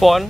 ฝน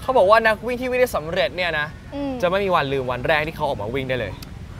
เขาบอกว่านักวิ่งที่วิ่งได้สำเร็จเนี่ยนะ อืมจะไม่มีวันลืมวันแรกที่เขาออกมาวิ่งได้เลย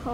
โห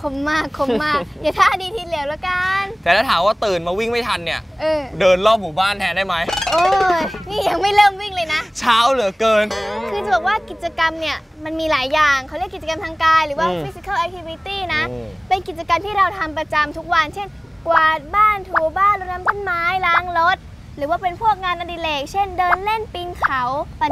คมมากคมมาก อย่าท่าดีทีเหลวแล้วกัน แต่ถ้าถามว่าตื่นมาวิ่งไม่ทันเนี่ย เออ เดินรอบหมู่บ้านแทนได้ไหม โอ้ย นี่ยังไม่เริ่มวิ่งเลยนะ เช้าเหลือเกิน คือจะบอกว่ากิจกรรมเนี่ย มันมีหลายอย่างเขาเรียกกิจกรรมทางกาย หรือว่า อืม physical activity นะ อืม เป็นกิจกรรมที่เราทำประจำทุกวัน เช่น กวาดบ้านถูบ้านรดน้ำต้นไม้ล้างรถ หรือว่าเป็นพวกงานอดิเรกเช่นเดินเล่นปีนเขา ปั่น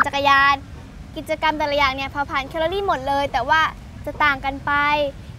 จักรยาน กิจกรรมแต่ละอย่างเนี่ยเผาผลาญแคลอรี่หมดเลย แต่ว่าจะต่างกันไป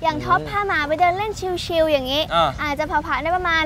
อย่างท็อปอืมพาหมาไปเดินเล่นชิลๆอย่างนี้ อ่า อาจจะเผาผลาญได้ประมาณ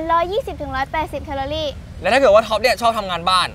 120-180 แคลอรี่ แล้วถ้าเกิดว่าท็อปเนี่ยชอบทำงานบ้าน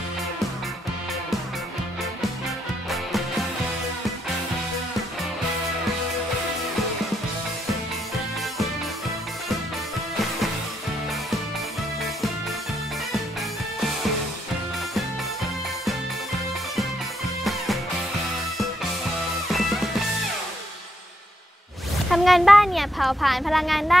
ทำงานบ้านเนี่ยเผาผลาญพลังงานได้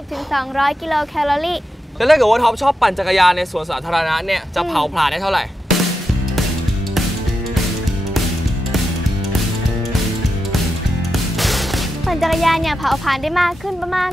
150-200 กิโลแคลอรี่แล้วถ้าเกิดว่าท็อปชอบปั่นจักรยานในสวนสาธารณะเนี่ยจะอืมเผาผลาญได้เท่าไหร่ปั่นจักรยานเนี่ยเผาผลาญได้มากขึ้นประมาณ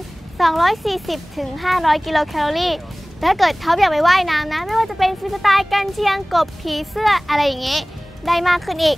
240-500 กิโลแคลอรี่แต่ถ้าเกิดท็อปอยากไปว่ายน้ำนะ ไม่ว่าจะเป็นฟรีสไตล์กันเชียงกบผีเสื้ออะไรอย่างเงี้ยได้มากขึ้นอีก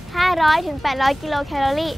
500-800 กิโลแคลอรี่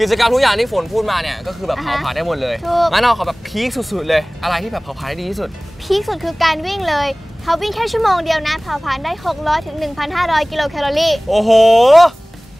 กิจกรรมทุกอย่างที่ฝนพูดมาเนี่ยก็คือแบบอ่าเผาฮะผลาญได้หมดเลยถูก งั้นเอาขอแบบพีคสุดๆเลย อะไรที่แบบเผาผลาญได้ดีที่สุด พีคสุดคือการวิ่งเลย เขาวิ่งแค่ชั่วโมงเดียวนะเผาผลาญได้ 600ถึง1,500 กิโลแคลอรี่ โอ้โห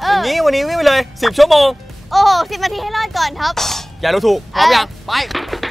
เอออ ย่างนี้วันนี้วิ่งไปเลย 10 ชั่วโมง โอ้โหสินาทีให้รอดก่อนท็อป อย่าดูถูกพร้อมเออ ยังไป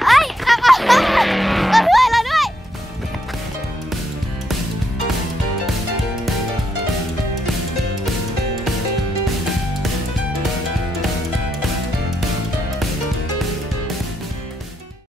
เอ้ยเอาเอาเอา